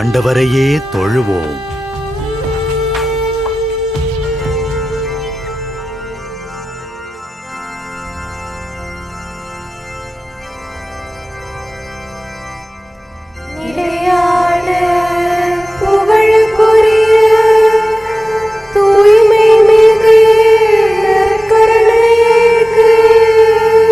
ஆண்டவரையே தொழுவோம்.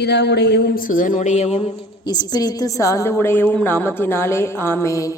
பிதாவுடையவும் சுதனுடையவும் இஸ்பிரித்து சார்ந்து உடையவும் நாமத்தினாலே ஆமேன்.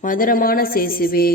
மதுரமான சேசுவே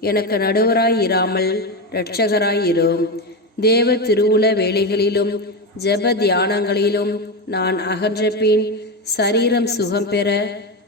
எனக்கு நடுவராய் இராமல் இரட்சகராய் இரும் தேவ திருவுல வேலைகளிலும் ஜெப தியானங்களிலும் நான் அகன்ற பின் சரீரம் சுகம் பெற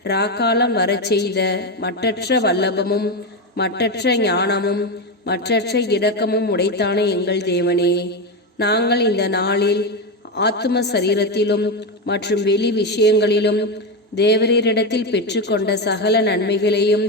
ராக்காலம் வரச் செய்த மற்றற்ற வல்லபமும் மற்றற்ற ஞானமும் மற்றற்ற இடக்கமும் உடைத்தான எங்கள் தேவனே. நாங்கள் இந்த நாளில் ஆத்ம சரீரத்திலும் மற்றும் வெளி விஷயங்களிலும் தேவரீரிடத்தில் பெற்றுக்கொண்ட சகல நன்மைகளையும்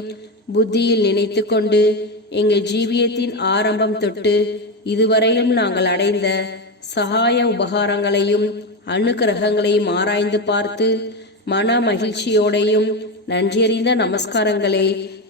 புத்தியில் நினைத்து கொண்டு எங்கள் ஜீவியத்தின் ஆரம்பம் தொட்டு இதுவரையிலும் நாங்கள் அடைந்த சகாய உபகாரங்களையும் அனுக்கிரகங்களையும் ஆராய்ந்து பார்த்து மன மகிழ்ச்சியோடையும் நன்றியறிந்த நமஸ்காரங்களை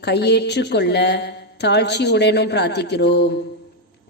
கையேற்றுக்கொள்ள தாழ்ச்சியுடனும் பிரார்த்திக்கிறோம்.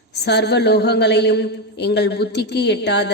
சர்வ லோகங்களையும் எங்கள் புத்திக்கு எட்டாத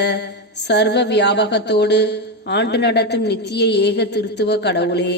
சர்வ வியாபகத்தோடு ஆண்டு நடத்தும் நித்திய ஏக திருத்துவ கடவுளே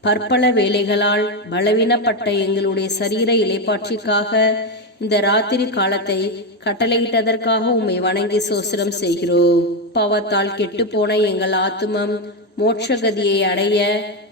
பற்பல வேலைகளால் பலவீனப்பட்ட எங்களுடைய சரீர இலைப்பாட்சிக்காக இந்த ராத்திரி காலத்தை கட்டளையிட்டதற்காக உம்மை வணங்கி சோசனம் செய்கிறோம். பாவத்தால் கெட்டுப்போன எங்கள் ஆத்துமம் மோட்சகதியை அடைய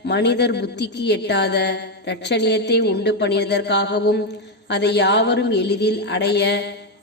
மனிதர் புத்திக்கு எட்டாத ரட்சணியத்தை உண்டு பண்ணியதற்காகவும் அதை யாவரும் எளிதில் அடைய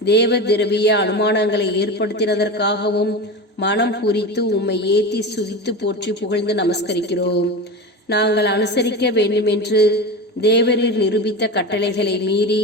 தேவ திரவிய அனுமானங்களை ஏற்படுத்தினதற்காகவும் மனம் குறித்து உம்மை ஏத்தி சுதித்து போற்றி புகழ்ந்து நமஸ்கரிக்கிறோம். நாங்கள் அனுசரிக்க வேண்டுமென்று தேவரீர் நிரூபித்த கட்டளைகளை மீறி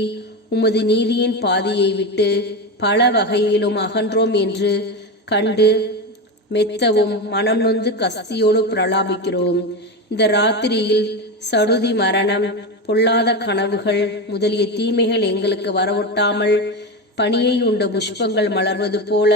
உமது நீதியின் பாதையை விட்டு பல வகையிலும் அகன்றோம் என்று கண்டு மெத்தவும் மனம் நொந்து கஸ்தியோடு பிரலாபிக்கிறோம். இந்த ராத்திரியில் சடுதி மரணம் பொல்லாத கனவுகள் முதலிய தீமைகள் எங்களுக்கு வரவொட்டாமல் பனியை உண்ட புஷ்பங்கள் மலர்வது போல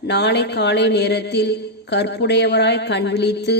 நாளை காலை நேரத்தில் கற்புடையவராய் கண் விழித்து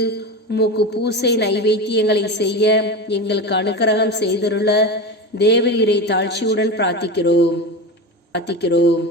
உமக்கு பூசை நைவேத்தியங்களை செய்ய எங்களுக்கு அனுக்கிரகம் செய்திருள்ள தேவ இறை தாழ்ச்சியுடன் பிரார்த்திக்கிறோம். பிரார்த்திக்கிறோம்.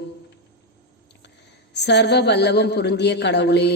சர்வ வல்லவம் பொருந்திய கடவுளே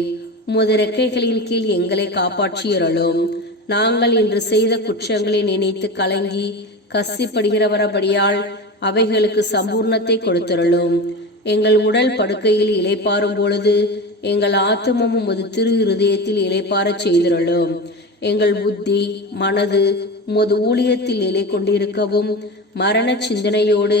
உமது ரெக்கைகளின் கீழ் எங்களை காப்பாற்றியறலும் நாங்கள் இன்று செய்த குற்றங்களை நினைத்து கலங்கி கசிப்படுகிறவரபடியால் அவைகளுக்கு சம்பூர்ணத்தை கொடுத்தருளும். எங்கள் உடல் படுக்கையில் இளைப்பாறும் பொழுது எங்கள் ஆத்மமும் உமது திரு இருதயத்தில் இளைப்பாறச் செய்திருளும். எங்கள் புத்தி மனது உமது ஊழியத்தில் நிலை கொண்டிருக்கவும் மரண சிந்தனையோடு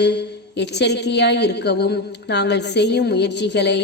எச்சரிக்கையாய் இருக்கவும் நாங்கள் செய்யும் முயற்சிகளை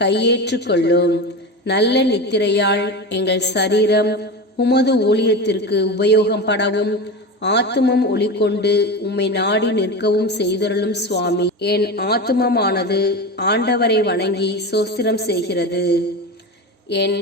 கையேற்றுக்கொள்ளும் நல்ல நித்திரையால் எங்கள் சரீரம் உமது ஊழியத்திற்கு உபயோகம் படவும் ஆத்துமம் ஒளிக்கொண்டு உம்மை நாடி நிற்கவும் செய்தருளும் சுவாமி. என் ஆத்துமமானது ஆண்டவரை வணங்கி சோஸ்திரம் செய்கிறது. என்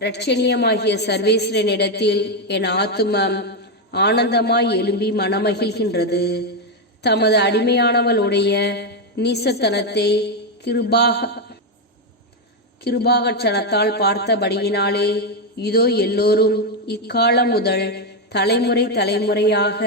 இரட்சணியமாகிய சர்வேஸ்வரனிடத்தில் என் ஆத்துமம் ஆனந்தமாய் எழும்பி மனமகிழ்கின்றது. தமது அடிமையானவளுடைய நீசத்தனத்தை கிருபாக கிருபாகட்சணத்தால் பார்த்தபடியினாலே இதோ எல்லோரும் இக்காலம் முதல் தலைமுறை தலைமுறையாக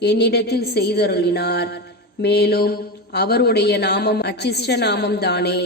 என்னிடத்தில் செய்தருளினார். மேலும் அவருடைய நாமம் அச்சிஷ்ட நாமம் தானே.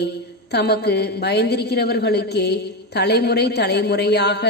தமக்கு பயந்திருக்கிறவர்களுக்கே தலைமுறை தலைமுறையாக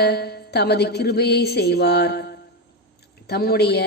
தமது கிருபையை செய்வார். தம்முடைய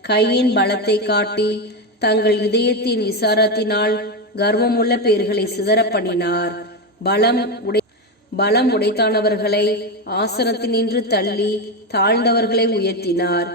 கையின் பலத்தை காட்டி தங்கள் இதயத்தின் விசாரத்தினால் கர்வமுள்ள பேர்களை சிதறப் பண்ணினார் பலம் உடை பலம் உடைத்தானவர்களை ஆசனத்தினின்று தள்ளி தாழ்ந்தவர்களை உயர்த்தினார்.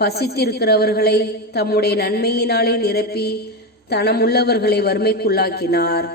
பசித்திருக்கிறவர்களை தம்முடைய நன்மையினாலே நிரப்பி தனமுள்ளவர்களை வறுமைக்குள்ளாக்கினார்.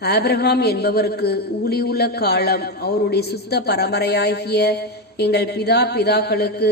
ஆப்ரஹாம் என்பவருக்கு ஊழியுள்ள காலம் அவருடைய சுத்த பரம்பரையாகிய எங்கள் பிதா பிதாக்களுக்கு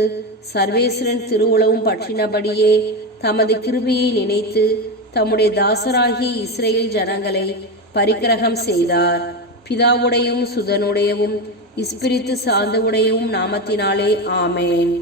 சர்வேஸ்வரன் திருவுளவும் பற்றினபடியே தமது கிருபியை நினைத்து தம்முடைய தாசராகிய இஸ்ரேல் ஜனங்களை பரிக்கிரகம் செய்தார். பிதாவுடையவும் சுதனுடையவும் இஸ்பிரித்து சார்ந்தவுடையவும் நாமத்தினாலே ஆமேன்.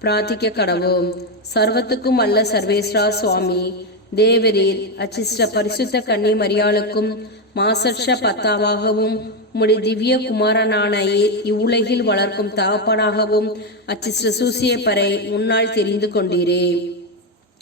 பிரார்த்திக்க கடவோம் சர்வத்துக்கும் அல்ல சர்வேஸ்வரா சுவாமி தேவரீர் அச்சிஷ்ட பரிசுத்த கன்னி மரியாளுக்கும் மாசற்ற பத்தாவாகவும் உம்முடைய திவ்ய குமாரனான இ- இவ்வுலகில் வளர்க்கும் தகப்பனாகவும் அச்சிஷ்ட சூசியப்பரை முன்னால் தெரிந்து கொண்டீரே.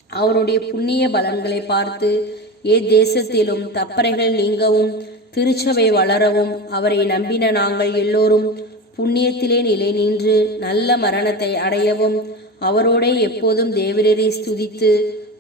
அவருடைய புண்ணிய பலன்களை பார்த்து ஏ தேசத்திலும் தப்பறைகள் நீங்கவும் திருச்சபை வளரவும் அவரை நம்பின நாங்கள் எல்லோரும் புண்ணியத்திலே நிலை நின்று நல்ல மரணத்தை அடையவும் அவரோடே எப்போதும் தேவரரை ஸ்துதித்து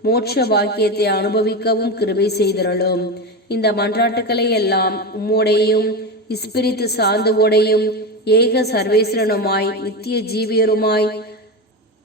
மோட்ச பாக்கியத்தை அனுபவிக்கவும் கிருபை செய்திருளும். இந்த மன்றாட்டுக்களை எல்லாம் உம்மோடையும் இஸ்பிரித்து சார்ந்துவோடையும் ஏக சர்வேஸ்வரனுமாய் நித்திய ஜீவியருமாய்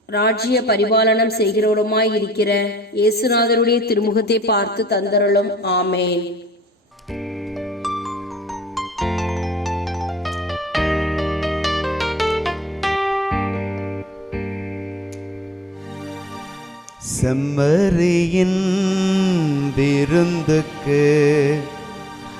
ராஜ்ய பரிபாலனம் செய்கிறவருமாய் இருக்கிற இயேசுநாதருடைய திருமுகத்தை பார்த்து தந்தருளும். ஆமேன். செம்மறியின் விருந்துக்கு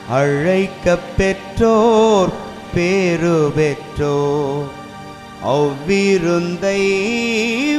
அழைக்க பெற்றோர் பேரு பெற்றோர் அவ்விருந்தை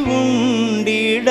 உண்டிட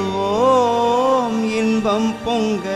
சென்றிடுவோம் இன்பம் பொங்க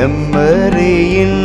செம்மறியின்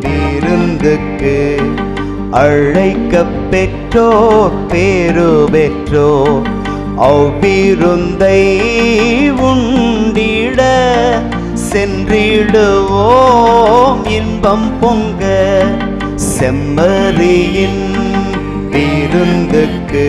விருந்துக்கு அழைக்கப் பெற்றோர் பேரு பெற்றோர் அவ்விருந்தை உண்டிட சென்றிடுவோம் இன்பம் பொங்க. செம்மறியின் விருந்துக்கு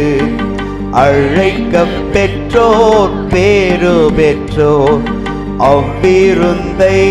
அழைக்கப் பெற்றோர் பேரு பெற்றோர் அவ்விருந்தை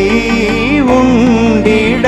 உண்டிட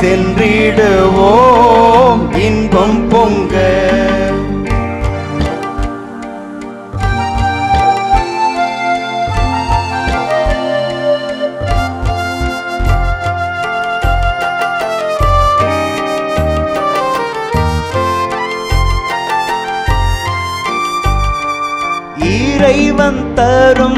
சென்றிடுவோம் இன்பம் பொங்க.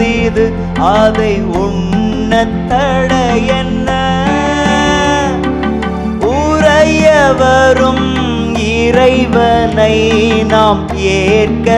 விருந்திது அதை உண்ண தடையென்ன உறையவரும் இறைவனை நாம் ஏற்க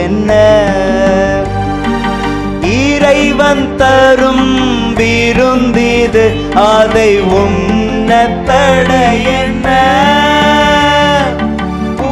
என்ன? இறைவன் தரும் விருந்திது அதை உண்ண தடையென்ன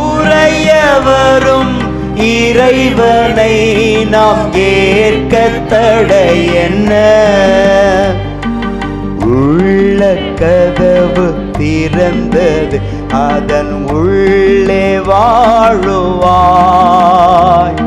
உறையவரும் இறைவனை நாம் ஏற்க தடை என்ன? உள்ள கதவு திறந்தது அதன் உள்ளே வாழுவாய்.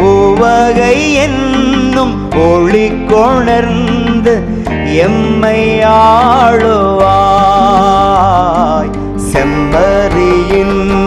உவகை என்னும் ஒளி கொணர்ந்து எம்மை ஆளுவாய். செம்மறியின்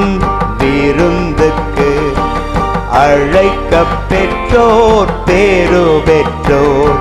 அழைக்க பெற்றோர் பேரு பெற்றோர்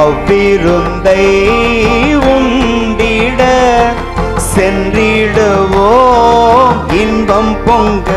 அவ்விருந்தை உண்டிட சென்றிடுவோம். இன்பம் பொங்க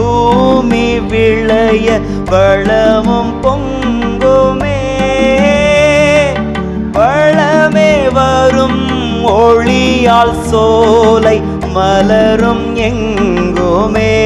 பூமி விளைய வளமும் பொங்குமே. வளமே வரும் ஒளியால் சோலை மலரும் எங்குமே.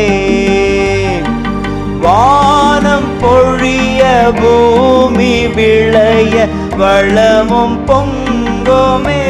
வானம் பொழிய பூமி விளைய வளமும் பொங்குமே.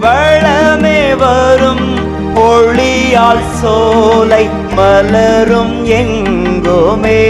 வளமே வரும் ஒளியால் சோலை மலரும் எங்கோமே.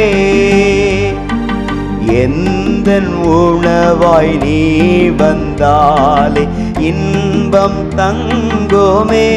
எந்த உணவாய் நீ வந்தாலே இன்பம் தங்குமே.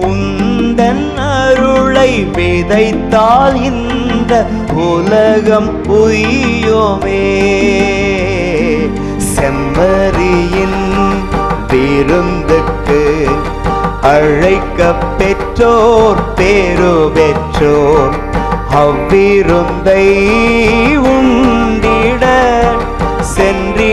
உந்தன் அருளை விதைத்தால் இந்த உலகம் பொய்யோமே. செம்மறியின் விருந்துக்கு அழைக்க பெற்றோர் பேரு பெற்றோர் அவ்விருந்தை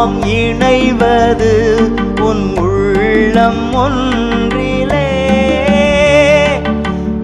நாம் இணைவது உன் உள்ளம் ஒன்றிலே.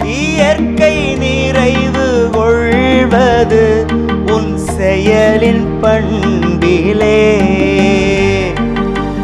இயற்கை நிறைவு கொள்வது உன் செயலின் பண்பிலே.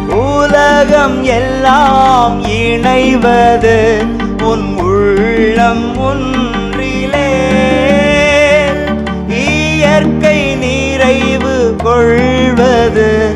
உலகம் எல்லாம் இணைவது உன் உள்ளம் ஒன்றிலே. இயற்கை நிறைவு கொள்வது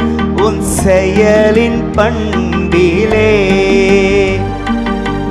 உன் செயலின் பண்பிலே.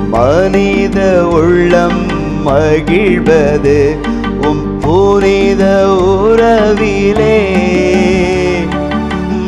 மனித உள்ளம் மகிழ்வது உம் புனித உறவிலே.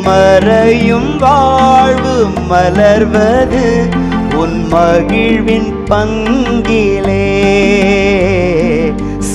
மறையும் வாழ்வு மலர்வது உன் மகிழ்வின் பங்கிலே.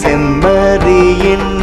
செம்மறியின்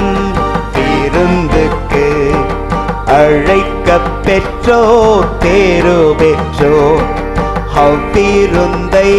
பெற்றோர் தேரு பெற்றோர் அவ்விருந்தை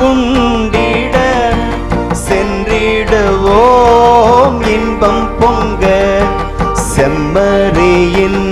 உண்டிட சென்றிடுவோம் இன்பம் பொங்க. செம்மறியின்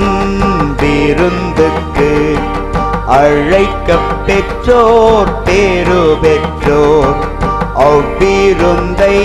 விருந்துக்கு அழைக்க பெற்றோர் தேரு பெற்றோர் அவ்விருந்தை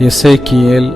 இசைக்கியல்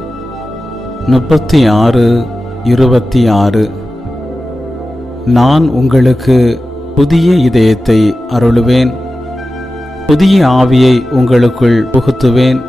முப்பத்தி ஆறு இருபத்தி ஆறு நான் உங்களுக்கு புதிய இதயத்தை அருளுவேன். புதிய ஆவியை உங்களுக்குள் புகுத்துவேன்.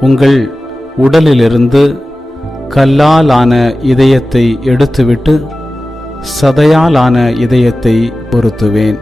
உங்கள் உடலிலிருந்து கல்லாலான இதயத்தை எடுத்துவிட்டு சதையாலான இதயத்தை பொருத்துவேன்.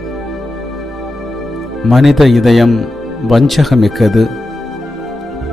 மனித இதயம் வஞ்சகமிக்கது.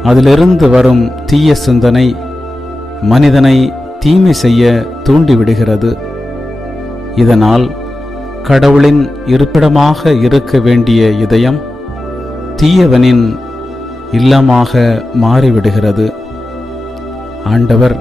அதிலிருந்து வரும் தீய சிந்தனை மனிதனை தீமை செய்ய தூண்டிவிடுகிறது. இதனால் கடவுளின் இருப்பிடமாக இருக்க வேண்டிய இதயம் தீயவனின் இல்லமாக மாறிவிடுகிறது. ஆண்டவர்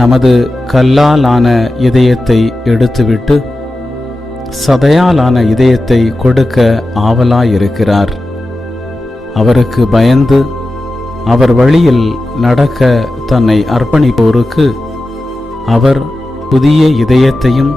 நமது கல்லாலான இதயத்தை எடுத்துவிட்டு சதையாலான இதயத்தை கொடுக்க ஆவலாயிருக்கிறார். அவருக்கு பயந்து அவர் வழியில் நடக்க தன்னை அர்ப்பணிப்போருக்கு அவர் புதிய இதயத்தையும்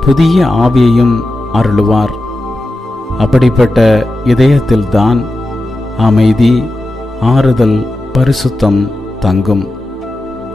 புதிய ஆவியையும் அருளுவார். அப்படிப்பட்ட இதயத்தில்தான் அமைதி ஆறுதல் பரிசுத்தம் தங்கும்.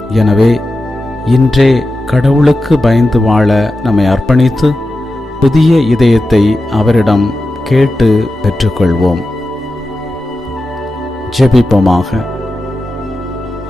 எனவே இன்றே கடவுளுக்கு பயந்து வாழ நம்மை அர்ப்பணித்து புதிய இதயத்தை அவரிடம் கேட்டு பெற்றுக்கொள்வோம். ஜெபிப்போமாக.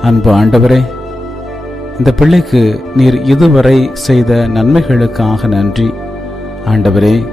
அன்பு ஆண்டவரே இந்த பிள்ளைக்கு நீர் இதுவரை செய்த நன்மைகளுக்காக நன்றி. ஆண்டவரே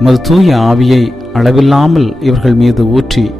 மது தூய ஆவியை அளவில்லாமல் இவர்கள் மீது ஊற்றி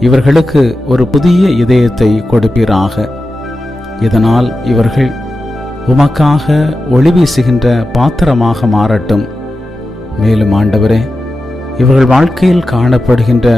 இவர்களுக்கு ஒரு புதிய இதயத்தை கொடுப்பீராக. இதனால் இவர்கள் உமக்காக ஒளி வீசுகின்ற பாத்திரமாக மாறட்டும். மேலும் ஆண்டவரே இவர்கள் வாழ்க்கையில் காணப்படுகின்ற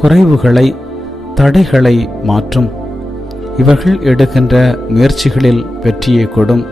குறைவுகளை தடைகளை மாற்றும். இவர்கள் எடுக்கின்ற முயற்சிகளில் வெற்றியை கொடும்.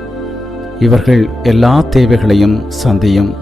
இவர்கள் எல்லா தேவைகளையும் சந்தியும்.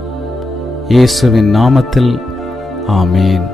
இயேசுவின் நாமத்தில். ஆமேன்.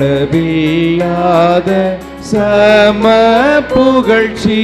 அளவில்லாத சம புகழ்ச்சி.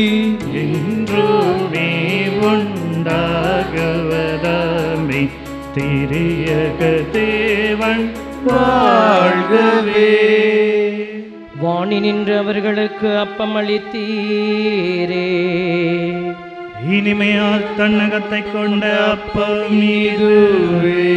என்றுமே உண்டாகுவதாமே திரியக தேவன் வாழ்கவே. வாணி நின்று அவர்களுக்கு அப்பம் அளித்தீரே இனிமையால் தன்னகத்தை கொண்ட அப்பம் இதுவே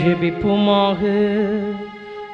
ஜெபிப்புமாக.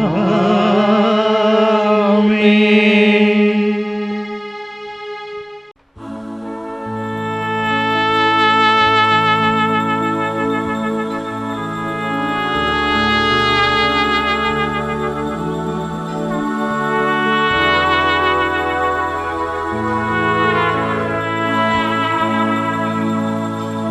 Amen.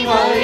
Mary.